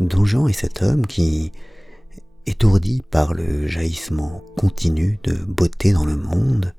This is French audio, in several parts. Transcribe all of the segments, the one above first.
Don Juan est cet homme qui, étourdi par le jaillissement continu de beauté dans le monde,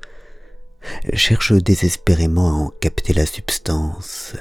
cherche désespérément à en capter la substance,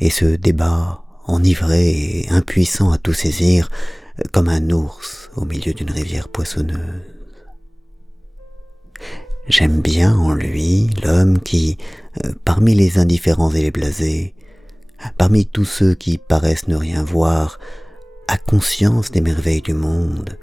et se débat, enivré et impuissant à tout saisir, comme un ours au milieu d'une rivière poissonneuse. J'aime bien en lui l'homme qui, parmi les indifférents et les blasés, parmi tous ceux qui paraissent ne rien voir, a conscience des merveilles du monde,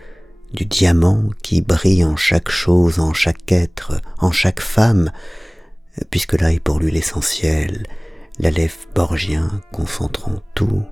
du diamant qui brille en chaque chose, en chaque être, en chaque femme, puisque là est pour lui l'essentiel, l'Aleph borgien concentrant tout.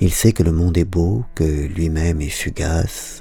Il sait que le monde est beau, que lui-même est fugace,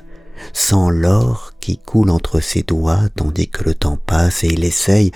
sans l'or qui coule entre ses doigts tandis que le temps passe et il essaye,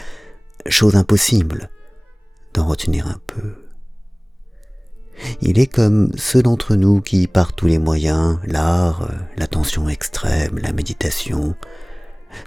chose impossible, d'en retenir un peu. Il est comme ceux d'entre nous qui, par tous les moyens, l'art, l'attention extrême, la méditation,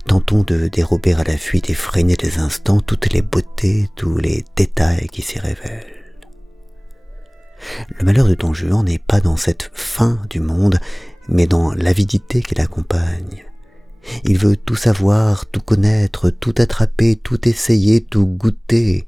tentons de dérober à la fuite et freiner des instants toutes les beautés, tous les détails qui s'y révèlent. Le malheur de Don Juan n'est pas dans cette fin du monde, mais dans l'avidité qui l'accompagne. Il veut tout savoir, tout connaître, tout attraper, tout essayer, tout goûter,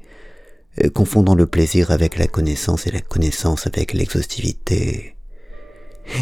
confondant le plaisir avec la connaissance et la connaissance avec l'exhaustivité.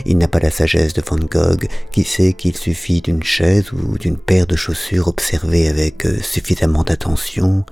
Il n'a pas la sagesse de Van Gogh qui sait qu'il suffit d'une chaise ou d'une paire de chaussures observées avec euh, suffisamment d'attention,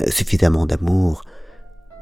euh, suffisamment d'amour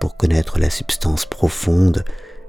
pour connaître la substance profonde,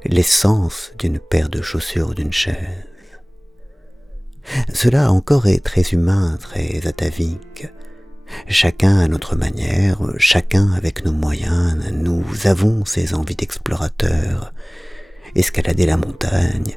l'essence d'une paire de chaussures ou d'une chaise. Cela encore est très humain, très atavique. Chacun à notre manière, chacun avec nos moyens, nous avons ces envies d'explorateurs. Escalader la montagne,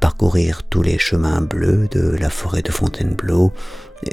parcourir tous les chemins bleus de la forêt de Fontainebleau,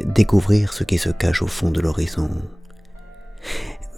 découvrir ce qui se cache au fond de l'horizon.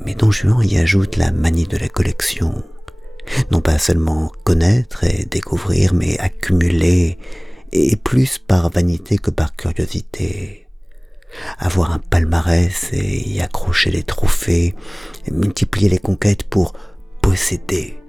Mais Don Juan y ajoute la manie de la collection. Non pas seulement connaître et découvrir, mais accumuler, et plus par vanité que par curiosité. Avoir un palmarès et y accrocher les trophées, multiplier les conquêtes pour posséder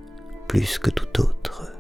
plus que tout autre.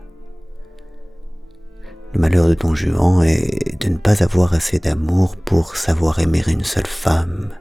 Le malheur de Don Juan est de ne pas avoir assez d'amour pour savoir aimer une seule femme.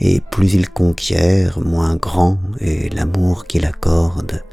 Et plus il conquiert, moins grand est l'amour qu'il accorde,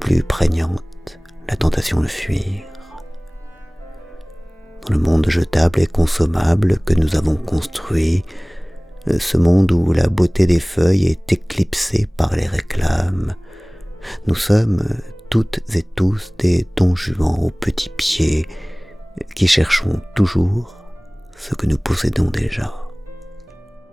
plus prégnante la tentation de fuir le monde jetable et consommable que nous avons construit, euh, ce monde où la beauté des feuilles est éclipsée par les réclames. Nous sommes toutes et tous des don aux petits pieds qui cherchons toujours ce que nous possédons déjà.